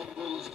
all those